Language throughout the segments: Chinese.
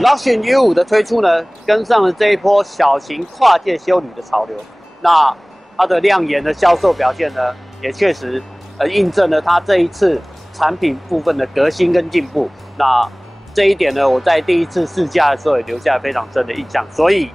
Luxion U5 的推出呢，跟上了这一波小型跨界修旅的潮流。那它的亮眼的销售表现呢，也确实呃印证了它这一次产品部分的革新跟进步。那这一点呢，我在第一次试驾的时候也留下非常深的印象。所以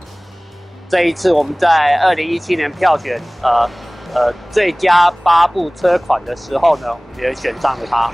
这一次我们在二零一七年票选呃呃最佳八部车款的时候呢，我们也选上了它。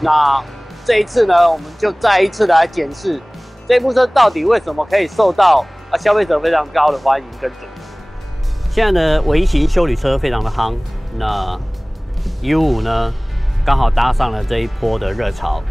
那这一次呢，我们就再一次来检视这部车到底为什么可以受到啊消费者非常高的欢迎跟瞩目。现在的，微型修理车非常的夯，那 U5 呢刚好搭上了这一波的热潮。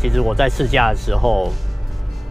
其实我在试驾的时候，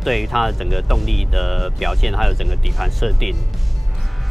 对于它的整个动力的表现，还有整个底盘设定，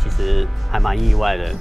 其实还蛮意外的，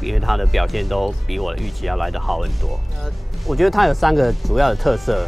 因为它的表现都比我的预期要来得好很多。呃，我觉得它有三个主要的特色，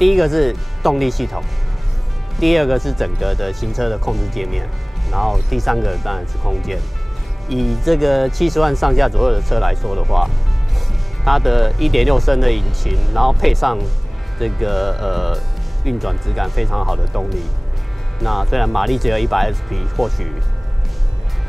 第一个是动力系统，第二个是整个的行车的控制界面，然后第三个当然是空间。以这个七十万上下左右的车来说的话，它的一点六升的引擎，然后配上这个呃运转质感非常好的动力，那虽然马力只有一百 SP，或许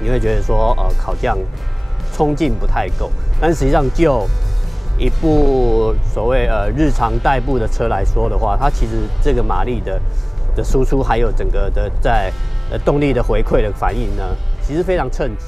你会觉得说呃烤酱冲劲不太够，但实际上就一部所谓呃日常代步的车来说的话，它其实这个马力的的输出还有整个的在呃动力的回馈的反应呢，其实非常称职。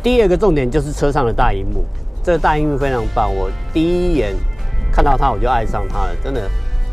第二个重点就是车上的大荧幕，这个大荧幕非常棒，我第一眼。看到它我就爱上它了，真的，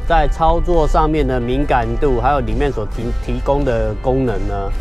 在操作上面的敏感度，还有里面所提提供的功能呢，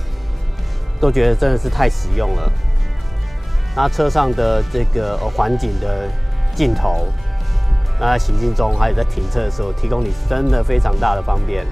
都觉得真的是太实用了。那车上的这个环境的镜头，那在行进中还有在停车的时候，提供你真的非常大的方便。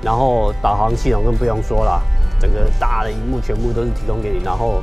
然后导航系统更不用说了，整个大的荧幕全部都是提供给你，然后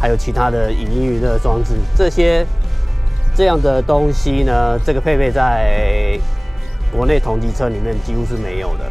还有其他的影音娱乐装置这些。这样的东西呢，这个配备在国内同级车里面几乎是没有的。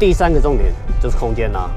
第三个重点就是空间啦。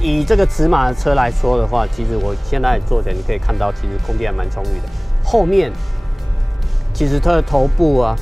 以这个尺码的车来说的话，其实我现在坐起来，你可以看到，其实空间还蛮充裕的。后面其实它的头部啊、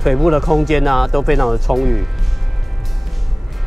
腿部的空间啊，都非常的充裕，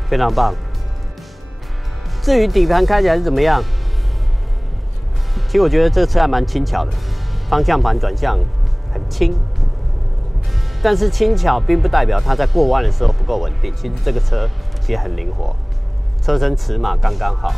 非常棒。至于底盘开起来是怎么样，其实我觉得这个车还蛮轻巧的。方向盘转向很轻，但是轻巧并不代表它在过弯的时候不够稳定。其实这个车其实很灵活，车身尺码刚刚好，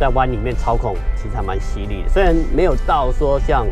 在弯里面操控其实还蛮犀利的。虽然没有到说像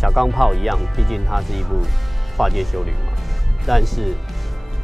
小钢炮一样，毕竟它是一部跨界修旅嘛，但是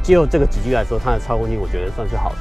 就这个几句来说，它的操控性我觉得算是好的。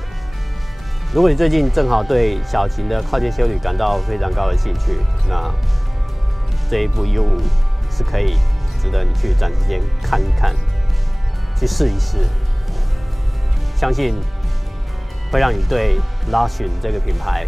如果你最近正好对小型的跨界修旅感到非常高的兴趣，那。这一部 U5 是可以值得你去暂时间看一看，去试一试，相信会让你对 Luxury 这个品牌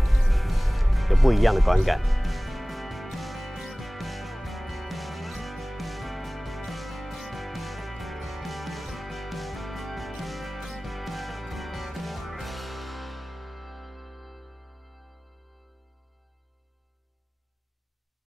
有不一样的观感。